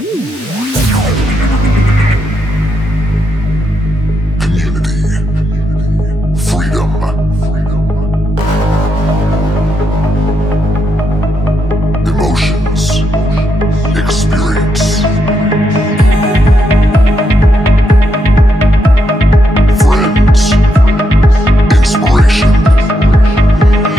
Ooh.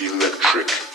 electric.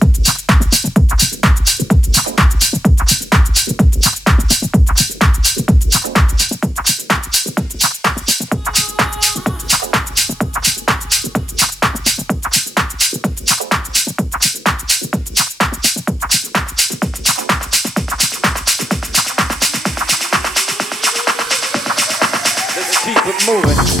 Moving.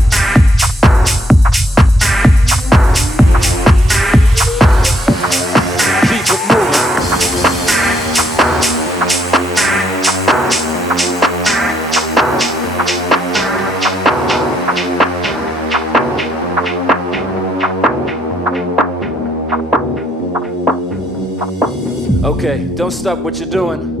Okay, don't stop what you're doing.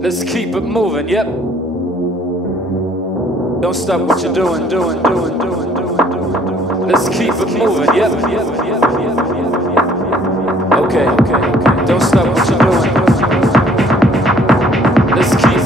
Let's keep it moving, yep. Don't stop what you're doing, doing, doing, doing, doing, doing, doing. Let's keep it moving, yep. Okay, okay, okay. Don't stop what you're doing. Let's keep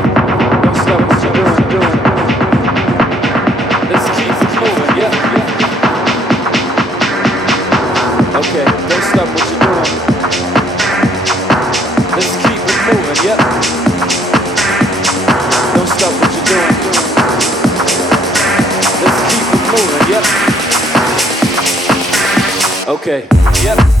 Okay, yep.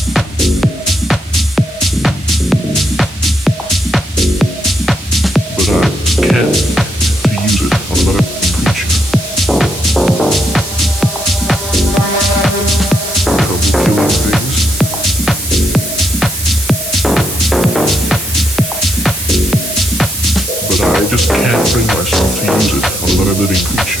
Just can't bring myself to use it on another living creature.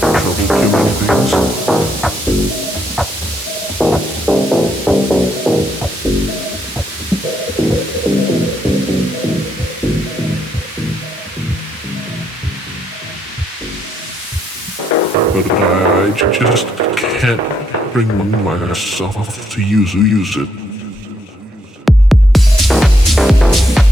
Trouble killing things? But I just can't bring myself to use use it.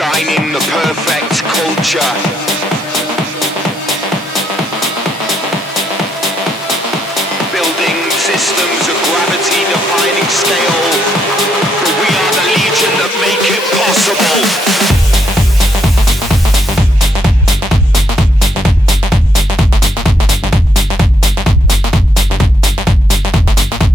designing the perfect culture. Building systems of gravity defining scale.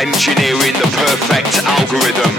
Engineering the perfect algorithm.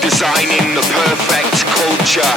Designing the perfect culture.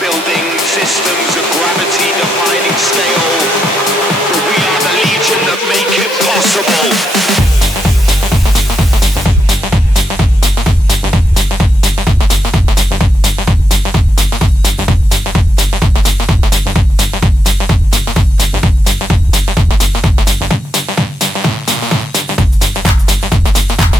Building systems of gravity defining scale. We are the legion that make it possible.